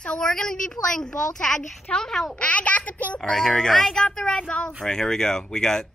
So we're gonna be playing ball tag. Tell them how. I got the pink All right, here we go. I got the red ball. All right, here we go. We got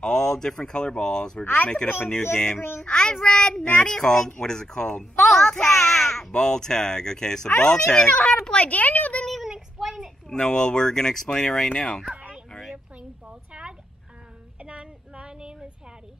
all different color balls. We're just making up a new he has the game. green. I've red. And it's called, pink. what is it called? ball tag. Ball tag. Okay, so I ball don't tag. even know how to play. Daniel didn't even explain it to us. No, well, we're going to explain it right now. Okay, All right. We're playing ball tag. Um, and I'm, my name is Hattie.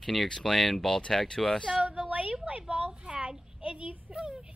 Can you explain ball tag to us? So the way you play ball tag is you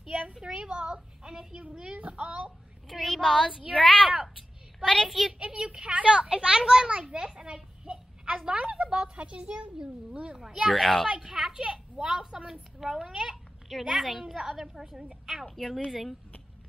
you have three balls, and if you lose all three balls, you're, out. But, if, you if you catch, so if I'm going like this and I hit, as long as the ball touches you, you lose. Like yeah, You're out. if I catch it while someone's throwing it, You're that losing. means the other person's out. You're losing.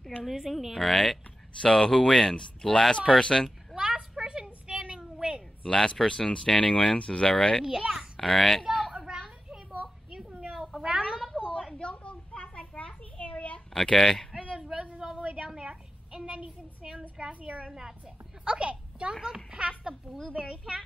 You're losing, Dan. All right. So who wins? The last person? Last person standing wins. Last person standing wins. Is that right? Yes. All You right. can go around the table. You can go around, the pool. and Don't go past that grassy area. Okay. or there's roses all the way down there, and then you can stay on this grassy area, and that's it. Okay, don't go past the blueberry plant,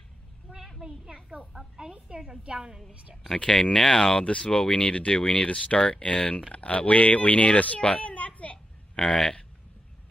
plant but you can't go up any stairs or down any stairs. Okay, now this is what we need to do. We need to start and uh, we, we need a spot. And that's it. All right.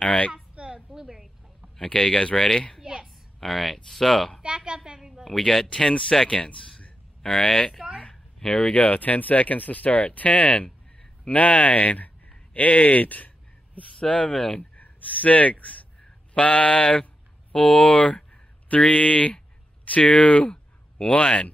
All right. Past the blueberry plant. Okay, you guys ready? Yes. All right. So Back up, everybody. we got 10 seconds. All right. Start. Here we go. 10 seconds to start. 10, 9, 8, 7, 6, 5, 4, 3, 2, 1.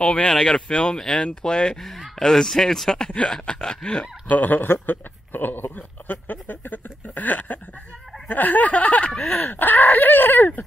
oh man, I got to film and play at the same time.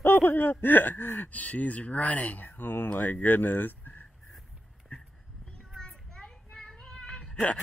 oh my god. She's running. Oh my goodness. I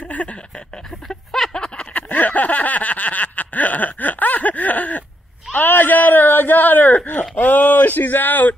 got her! I got her! Oh, she's out!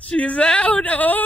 She's out! Oh!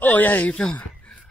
oh yeah, you film.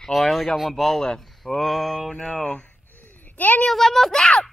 Oh, I only got one ball left. Oh no. Daniel's almost out.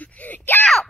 Go!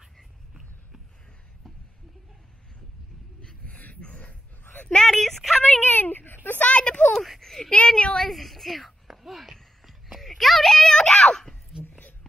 Mattie's coming in beside the pool. Daniel is too. Go, Daniel, go!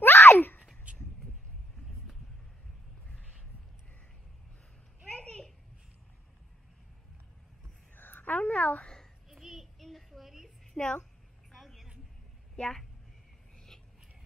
Run! Where is he? I know. Is he in the floaties? No. I'll get him. Yeah.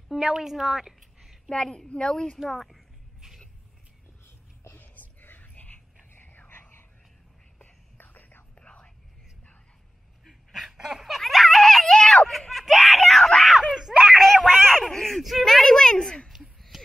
No, he's not. Mattie, no, he's not. I got hit you! Daniel, out! Mattie wins! Mattie wins!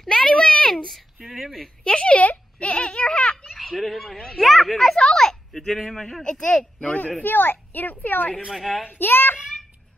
Mattie wins! She didn't hit me. Yes, you did. It hit your hat. Did it hit my hat? Yeah, no, it didn't. I saw it. It didn't hit my hat. It did. No, you it didn't didn't. feel it. You didn't feel Did it it. hit my hat? Yeah,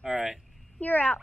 All right. you're out.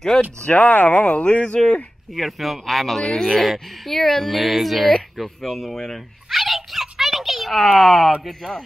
Good job. I'm a loser. You gotta film. I'm a loser. You're a loser. Go film the winner. I didn't get. I didn't get you. Oh, good job.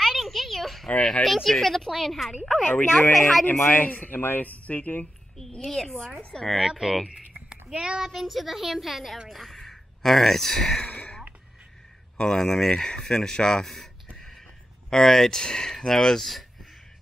I didn't get you. All right, hide Thank and you seek. for the plan, Hattie. Okay, Are we now doing? play hide and Am I? seek. Am I seeking? Yes, you are. So All right, cool. and Get up into the handpan area. All right. Hold on, let me finish off. All right, that was.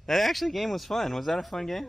That actually game was fun. Was that a fun game?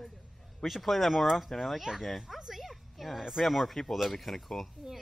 We should play that more often. I like that game. Also, yeah. Yeah, if we have more people, that'd be kind of cool. Yeah.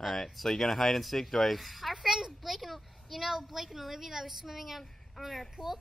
All right, so you're gonna hide and seek? Do I? Our friends Blake and you know Blake and Olivia that was swimming on, on our pool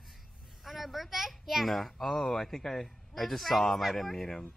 on our birthday. Yeah. No. Oh, I think I. I just saw him. I didn't meet him.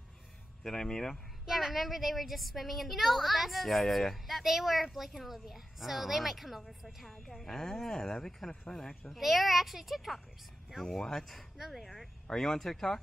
Did I meet him? Yeah. Remember they were just swimming in the You pool with um, us. Yeah, yeah, yeah. They were Blake and Olivia, so Oh, they wow. might come over for tag. Or, Ah, that'd be kind of fun, actually. They are actually TikTokers. No. What? No, they aren't. Are you on TikTok?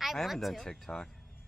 I, I haven't want done to. TikTok.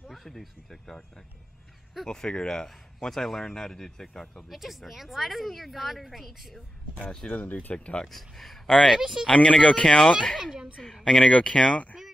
We should do some TikTok. Actually. we'll figure it out. Once I learn how to do TikTok, I'll do It just TikTok. dances. Why doesn't your daughter pranks. teach you? Uh, she doesn't do TikToks. All right, I'm gonna go count. there and jump sometime. I'm gonna go count. Maybe